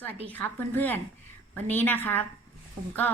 สวัสดีครับเพื่อนๆ วันนี้นะครับ ผมก็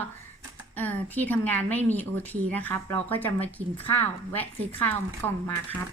ที่ทำงานไม่มีโอทีนะครับ เราก็จะมากินข้าว แวะซื้อข้าวกล่องมาครับ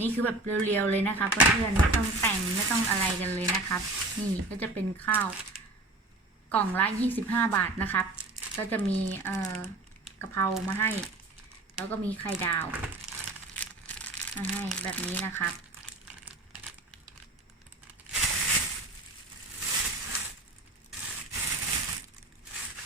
นี่คือแบบเรียวๆเลยนะครับเพื่อนๆไม่ต้องแต่งไม่ต้องอะไรกันเลยนะครับ นี่ก็จะเป็นข้าวกล่องละ25 บาทนะครับ ก็จะมีเอ่อกะเพรามาให้ แล้วก็มีไข่ดาวมาให้แบบนี้นะครับ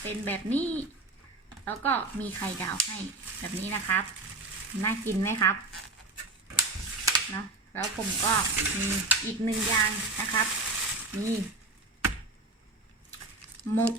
เป็นแบบนี้ แล้วก็มีไข่ดาวให้แบบนี้นะครับ น่ากินไหมครับเนอะแล้วผมก็มีอีกหนึ่งอย่างนะครับนี่หมก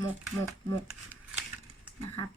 หมกหมกหมกนะครับ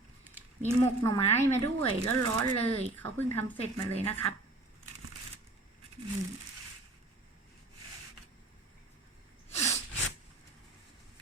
มีหมกหน่อไม้มาด้วยร้อนๆเลย เขาเพิ่งทำเสร็จมาเลยนะครับ อืม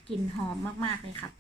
กลิ่นหอมมากๆเลยครับ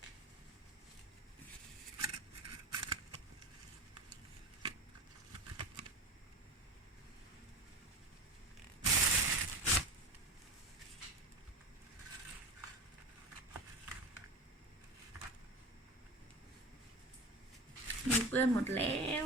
มีเปื้อนหมดแล้ว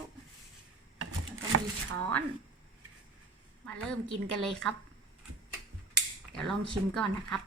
แล้วก็มีช้อน มาเริ่มกินกันเลยครับ เดี๋ยวลองชิมก่อนนะครับ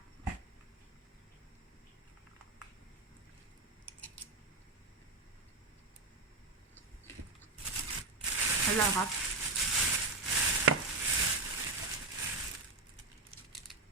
อร่อยครับ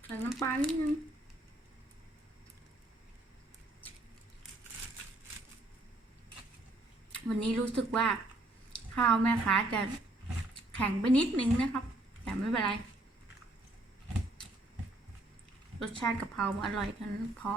ใส่น้ำปลานิดนึงวันนี้รู้สึกว่าข้าวแม่ค้าจะแข็งไปนิดนึงนะครับ แต่ไม่เป็นไร รสชาติกะเพราอร่อยเท่านั้นพอ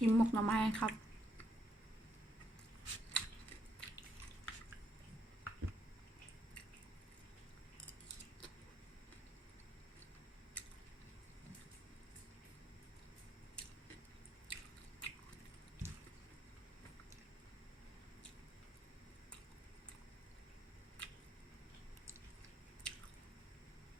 กินหมกหน่อไม้ครับ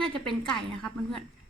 น่าจะเป็นไก่นะครับเพื่อนๆ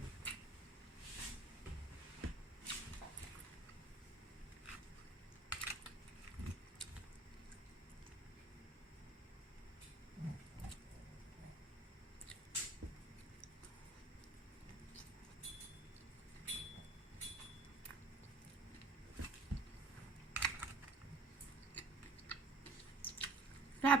ครับ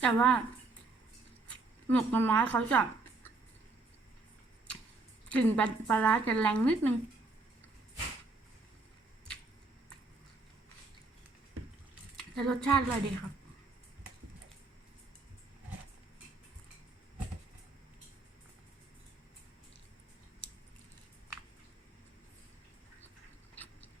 แต่ว่าหมกหน่อไม้เขาจะกลิ่นปลาปลาร้าจะแรงนิดนึงแต่รสชาติอร่อยดีครับ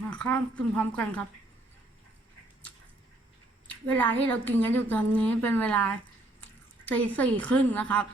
มาข้ามกินพร้อมกันครับ เวลาที่เรากินกันอยู่ตอนนี้เป็นเวลาตีสี่ครึ่งนะครับ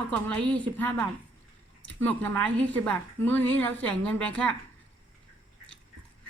าวกล่องละยี่สิบห้าบาท หมกหน่อไม้ยี่สิบาท มื้อนี้เราเสียเงินไปแค่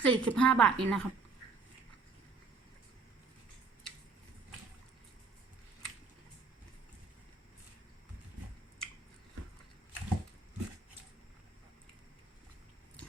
สี่สิบห้าบาทเองนะครับ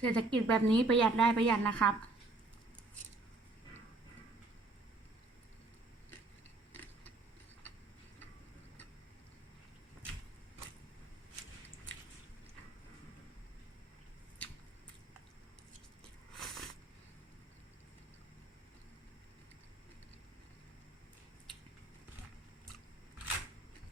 เศรษฐกิจแบบนี้ประหยัดได้ประหยัดนะครับ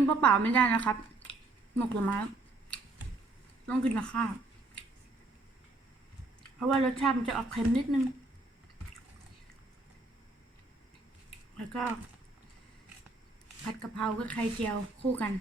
นเปล่าๆไม่ได้นะครับ หมกหน่อไม้ต้องกินกับข้าวเพราะว่ารสชาติมันจะออกเค็มนิดนึง แล้วก็ผัดกะเพรากับไข่เจียวคู่กัน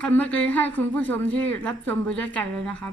คำเมื่อกี้ให้คุณผู้ชมที่รับชมไปด้วยกันเลยนะครับ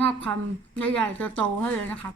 มอบคำใหญ่ๆโตๆให้เลยนะครับ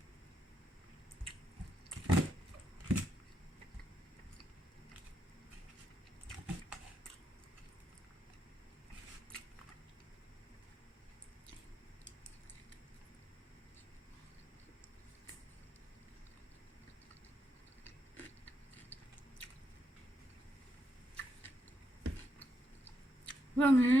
เรื่องนี้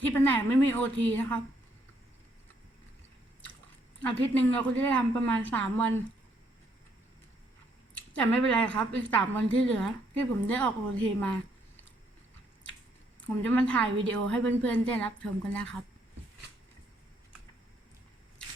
ที่แผนกไม่มีโอทีนะครับ อาทิตย์หนึ่งเราก็จะได้ทำประมาณสามวัน แต่ไม่เป็นไรครับ อีกสามวันที่เหลือ ที่ผมได้ออกโอทีมา ผมจะมาถ่ายวิดีโอให้เพื่อนๆได้รับชมกันนะครับ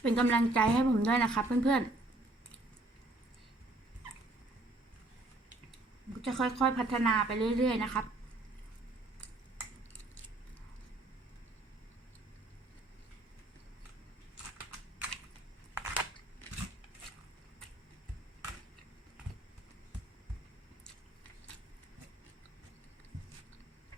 เป็นกำลังใจให้ผมด้วยนะครับ เพื่อนๆจะค่อยๆพัฒนาไปเรื่อย ๆ นะครับ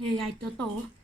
ใหญ่ๆโตๆ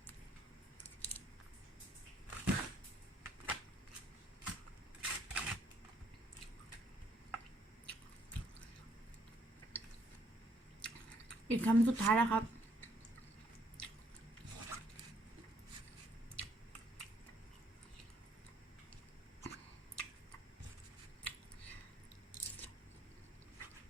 อีกคำสุดท้ายแล้วครับ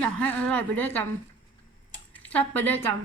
อยากให้อร่อยไปด้วยกันแซ่บไปด้วยกัน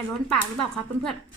จะล้นปากหรือเปล่าครับเพื่อนๆ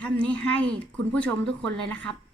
คำนี้ให้คุณผู้ชมทุกคนเลยนะครับ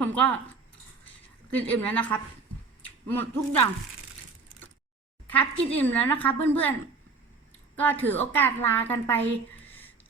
ผมก็กินอิ่มแล้วนะครับ หมดทุกอย่าง ครับกินอิ่มแล้วนะครับ เพื่อนๆ ก็ถือโอกาสลากันไป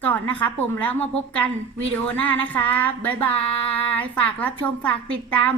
ก่อนนะครับผมแล้วมาพบกันวิดีโอหน้านะครับบ๊ายบาย ฝากรับชมฝากติดตาม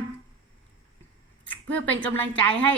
เพื่อเป็นกำลังใจให้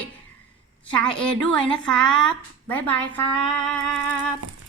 ชายเอด้วยนะครับบ๊ายบายครับ